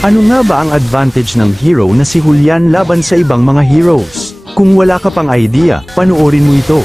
Ano nga ba ang advantage ng hero na si Julian laban sa ibang mga heroes? Kung wala ka pang idea, panoorin mo ito.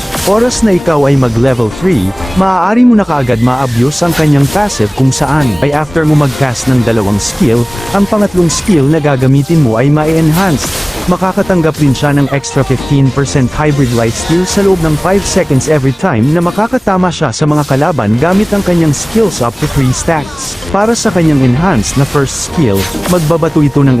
Oras na ikaw ay mag-level 3, maaari mo na kaagad ma-abuse ang kanyang passive kung saan ay after mo mag-cast ng dalawang skill, ang pangatlong skill na gagamitin mo ay ma-enhanced. Makakatanggap rin siya ng extra 15% hybrid lifesteal sa loob ng 5 seconds every time na makakatama siya sa mga kalaban gamit ang kanyang skills up to 3 stacks. Para sa kanyang enhanced na first skill, magbabato ito ng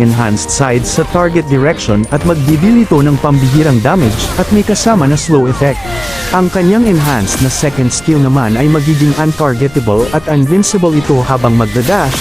enhanced sides sa target direction at magbibil ito ng pambihirang damage at may kasama na slow effect. Ang kanyang enhanced na second skill naman ay magiging untargetable at invincible ito habang magdadash,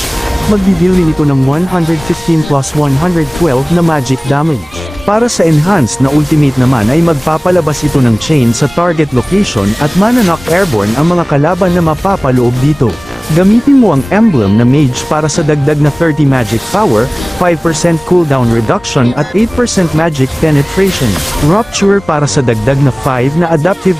magbibil rin ito ng 115 plus 112 na magic damage. Para sa enhanced na ultimate naman ay magpapalabas ito ng chain sa target location at mananock airborne ang mga kalaban na mapapaloob dito. Gamitin mo ang emblem na mage para sa dagdag na 30 magic power, 5% cooldown reduction at 8% magic penetration. Rupture para sa dagdag na 5 na adaptive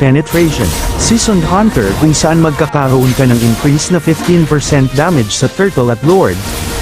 penetration. Seasoned Hunter kung saan magkakaroon ka ng increase na 15% damage sa turtle at lord,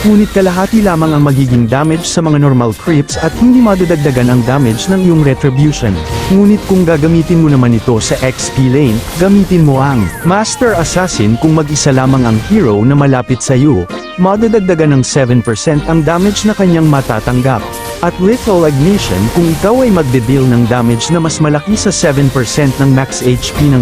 ngunit kalahati lamang ang magiging damage sa mga normal creeps at hindi madadagdagan ang damage ng iyong retribution. Ngunit kung gagamitin mo naman ito sa XP lane, gamitin mo ang Master Assassin kung mag-isa lamang ang hero na malapit sa iyo, madadagdagan ng 7% ang damage na kanyang matatanggap. At Lethal Ignition kung ikaw ay magde-deal ng damage na mas malaki sa 7% ng max HP ng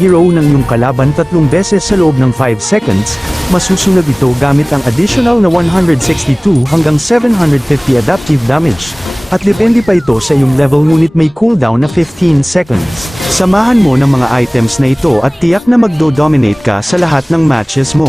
hero ng iyong kalaban tatlong beses sa loob ng 5 seconds, masusunod ito gamit ang additional na 162 hanggang 750 adaptive damage. At depende pa ito sa iyong level ngunit may cooldown na 15 seconds. Samahan mo ng mga items na ito at tiyak na magdo-dominate ka sa lahat ng matches mo.